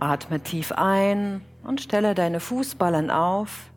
Atme tief ein und stelle deine Fußballen auf.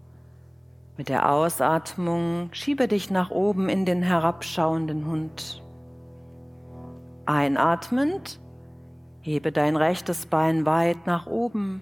Mit der Ausatmung schiebe dich nach oben in den herabschauenden Hund. Einatmend hebe dein rechtes Bein weit nach oben.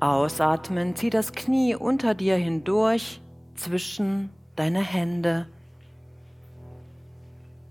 Ausatmend zieh das Knie unter dir hindurch zwischen deine Hände.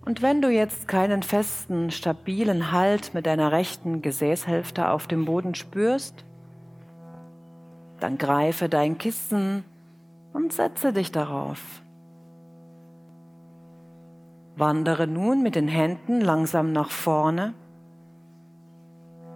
Und wenn du jetzt keinen festen, stabilen Halt mit deiner rechten Gesäßhälfte auf dem Boden spürst, dann greife dein Kissen und setze dich darauf. Wandere nun mit den Händen langsam nach vorne.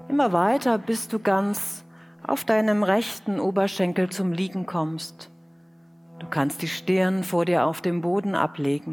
Immer weiter, bis du ganz auf deinem rechten Oberschenkel zum Liegen kommst. Du kannst die Stirn vor dir auf dem Boden ablegen.